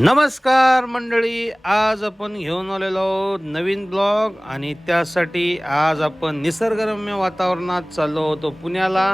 नमस्कार मंडळी आज आपण घेऊन आलेलो आहोत नवीन ब्लॉग आणि त्यासाठी आज आपण निसर्गरम्य वातावरणात चाललो होतो पुण्याला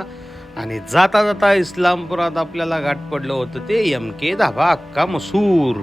आणि जाता जाता इस्लामपुरात आपल्याला गाठ पडलं होतं ते एम के धाबा अक्का मसूर.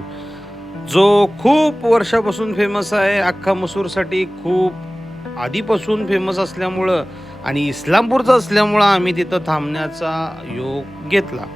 जो खूप वर्षापासून फेमस आहे अख्खा मसूरसाठी खूप आधीपासून फेमस असल्यामुळं आणि इस्लामपूरचं असल्यामुळं आम्ही तिथं थांबण्याचा योग घेतला.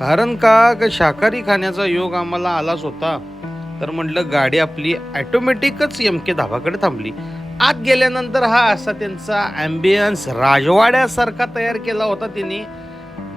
कारण का? का शाकाहारी खाण्याचा योग आम्हाला आलाच होता. तर म्हटलं गाडी आपली ॲटोमॅटिकच एम के धाबाकडे थांबली. आत गेल्यानंतर हा असा त्यांचा ॲम्बियन्स राजवाड्यासारखा तयार केला होता त्यांनी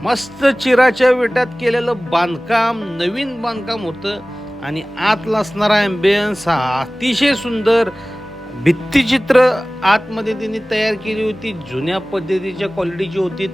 मस्त चिराच्या विटात केलेलं बांधकाम नवीन बांधकाम होतं. आणि आतला असणारा ॲम्बियन्स हा अतिशय सुंदर भित्तीचित्र आतमध्ये त्यांनी तयार केली होती. जुन्या पद्धतीच्या क्वालिटीची होती.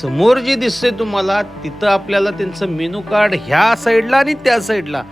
समोर जे दिसते तुम्हाला तिथं आपल्याला त्यांचं मेनू कार्ड ह्या साईडला आणि त्या साईडला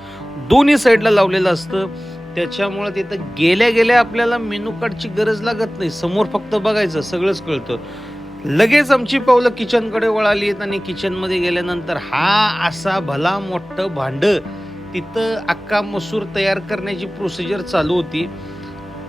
दोन्ही साईडला लावलेलं असतं. त्याच्यामुळं तिथं गेल्या गेल्या आपल्याला मेनू कार्डची गरज लागत नाही. समोर फक्त बघायचं सगळंच कळतं. लगेच आमची पावलं किचनकडे वळाली आहेत आणि किचनमध्ये गेल्यानंतर हा असा भला मोठं भांडं तिथं अक्का मसूर तयार करण्याची प्रोसिजर चालू होती.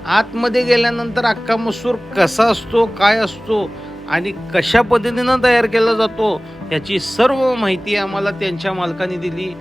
आतमध्ये गेल्यानंतर अख्खा मसूर कसा असतो काय असतो आणि कशा पद्धतीनं तयार केला जातो याची सर्व माहिती आम्हाला त्यांच्या मालकाने दिली.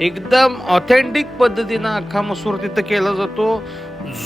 एकदम ऑथेंटिक पद्धतीनं अख्खा मसूर तिथं केला जातो.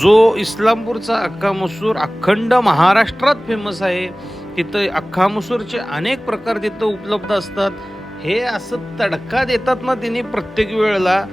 जो इस्लामपूरचा अख्खा मसूर अखंड महाराष्ट्रात फेमस आहे तिथं अख्खा मसूरचे अनेक प्रकार तिथं उपलब्ध असतात. हे असं तडका देतात ना त्यांनी प्रत्येक वेळेला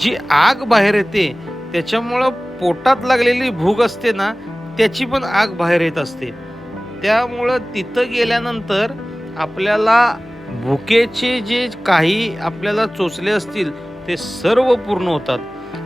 जी आग बाहेर येते त्याच्यामुळं पोटात लागलेली भूक असते ना त्याची पण आग बाहेर येत असते. त्यामुळं तिथं गेल्यानंतर आपल्याला भुकेचे जे काही आपल्याला चोचले असतील ते सर्व पूर्ण होतात.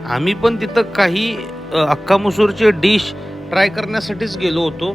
आम्ही पण तिथं काही अख्खा मसूरचे डिश ट्राय करण्यासाठीच गेलो होतो.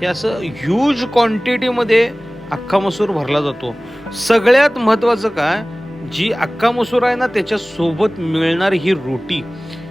हे असं ह्यूज क्वांटिटीमध्ये अख्खा मसूर भरला जातो. सगळ्यात महत्त्वाचं काय जी अख्खा मसूर आहे ना त्याच्यासोबत मिळणारी ही रोटी.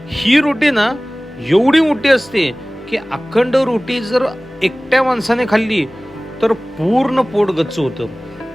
ही रोटी ना एवढी मोठी असते की अखंड रोटी जर एकट्या माणसाने खाल्ली तर पूर्ण पोट गच्च होतं.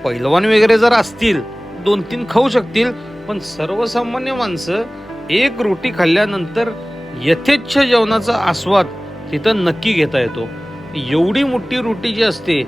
पैलवान वगैरे जर असतील दोन तीन खाऊ शकतील पण सर्वसामान्य माणसं एक रोटी खाल्ल्यानंतर यथेच्छ जेवणाचा आस्वाद तिथं नक्की घेता येतो. एवढी मोठी रोटी जी असते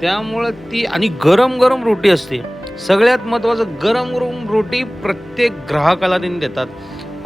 त्यामुळं ती आणि गरम गरम रोटी असते. सगळ्यात महत्त्वाचं गरम गरम रोटी प्रत्येक ग्राहकाला त्यांनी देतात.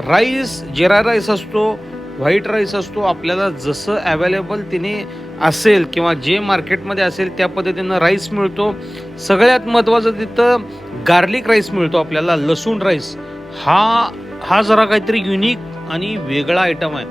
राईस जिरा राईस असतो व्हाईट राईस असतो आपल्याला जसं अवेलेबल तिने असेल किंवा जे मार्केटमध्ये असेल त्या पद्धतीनं राईस मिळतो. सगळ्यात महत्त्वाचं तिथं गार्लिक राईस मिळतो आपल्याला लसूण राईस. हा हा जरा काहीतरी युनिक आणि वेगळा आयटम आहे.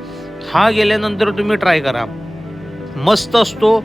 हा गेल्यानंतर तुम्ही ट्राय करा. मस्त असतो.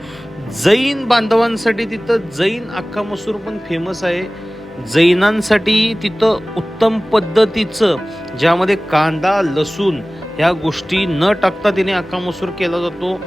जैन बांधवांसाठी तिथं जैन अख्खा मसूर पण फेमस आहे. जैनांसाठी तिथं उत्तम पद्धतीचं ज्यामध्ये कांदा लसूण ह्या गोष्टी न टाकता तिने अक्का मसूर केला जातो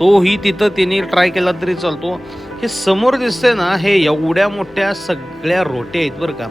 तोही तिथं तिने ट्राय केला तरी चालतो. हे समोर दिसतंय ना हे एवढ्या मोठ्या सगळ्या रोट्या आहेत बरं का.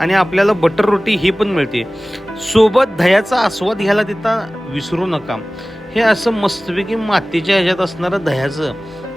आणि आपल्याला बटर रोटी ही पण मिळते. सोबत दह्याचा आस्वाद घ्यायला तिथं विसरू नका. हे असं मस्तपैकी मातीच्या ह्याच्यात असणारं दह्याचं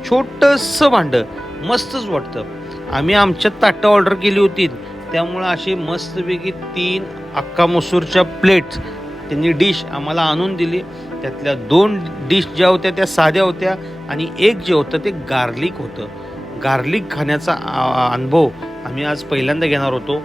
छोटंसं भांडं मस्तच वाटतं. आम्ही आमच्या ताटं ऑर्डर केली होती. त्यामुळं अशी मस्तपैकी तीन अक्का मसूरच्या प्लेट्स त्यांनी डिश आम्हाला आणून दिली. त्यातल्या दोन डिश ज्या होत्या त्या साध्या होत्या आणि एक जे होतं ते गार्लिक होतं. गार्लिक खाण्याचा आ- अनुभव आम्ही आज पहिल्यांदा घेणार होतो.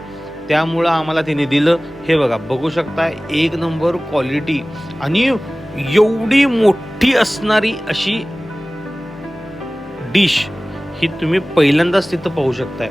त्यामुळं आम्हाला तिने दिलं. हे बघा बघू शकता एक नंबर क्वालिटी आणि एवढी मोठी असणारी अशी डिश ही तुम्ही पहिल्यांदाच तिथं पाहू शकताय.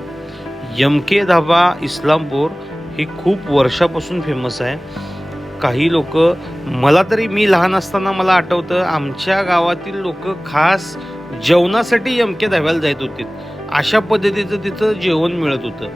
यम के धाबा इस्लामपूर ही खूप वर्षापासून फेमस आहे. काही लोक मला तरी मी लहान असताना मला आठवतं आमच्या गावातील लोक खास जेवणासाठी यम के धाब्याला जात होते अशा पद्धतीचं तिथं जेवण मिळत होतं.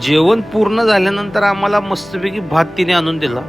जेवण पूर्ण झाल्यानंतर आम्हाला मस्तपैकी भात तिने आणून दिला.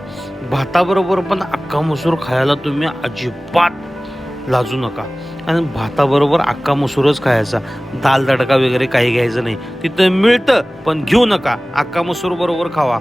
भाताबरोबर पण अख्खा मसूर खायला तुम्ही अजिबात लाजू नका. आणि भाताबरोबर अख्खा मसूरच खायचा. दाल तडका वगैरे काही घ्यायचं नाही. तिथं मिळतं पण घेऊ नका. अख्खा मसूर बरोबर खावा.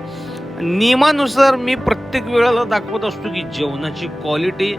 नियमानुसार मी प्रत्येक वेळेला दाखवत असतो की जेवणाची क्वालिटी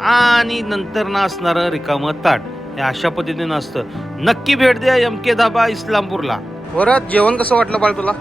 आणि नंतर ना असणारं रिकामं ताट. हे अशा पद्धतीनं असतं. नक्की भेट द्या एम के धाबा इस्लामपूरला. बरं जेवण कसं वाटलं बाळ तुला?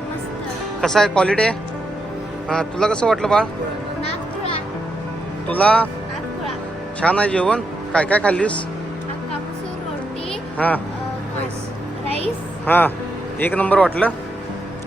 कसं आहे क्वालिटी आहे हां तुला कसं वाटलं बाळ? तुला? छान आहे जेवण. काय काय खाल्लीस? हां. राईस राईस हां. एक नंबर वाटलं?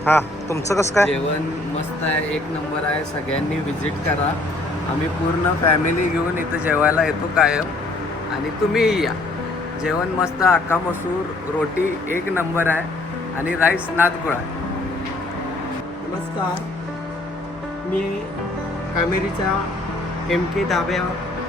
हां. तुमचं कसं काय? जेवण मस्त आहे. एक नंबर आहे. सगळ्यांनी विजिट करा. आम्ही पूर्ण फॅमिली घेऊन इथं जेवायला येतो कायम. आणि तुम्हीही या. जेवण मस्त अख्खा मसूर रोटी एक नंबर आहे. आणि राईस नादगुळा आहे. नमस्कार. मी कामेरीच्या एम के धाब्या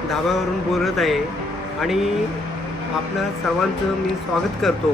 धाब्यावरून बोलत आहे. आणि आपलं सर्वांचं मी स्वागत करतो.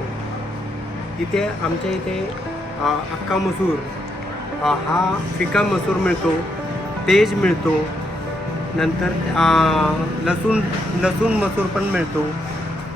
इथे आमच्या इथे अक्का अख्खा मसूर हा फिका मसूर मिळतो तेज मिळतो नंतर लसूण लसूण मसूर पण मिळतो.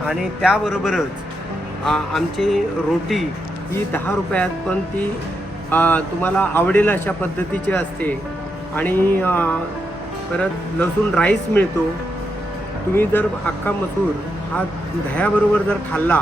आणि त्याबरोबरच आमची रोटी ही दहा रुपयात पण ती तुम्हाला आवडेल अशा पद्धतीची असते. आणि परत लसूण राईस मिळतो. तुम्ही जर अख्खा मसूर हा दह्याबरोबर जर खाल्ला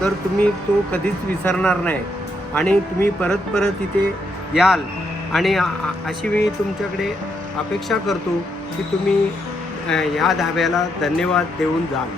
तर तुम्ही तो कधीच विसरणार नाही. आणि तुम्ही परत परत इथे याल. आणि अशी मी तुमच्याकडे अपेक्षा करतो की तुम्ही ह्या धाब्याला धन्यवाद देऊन जाल.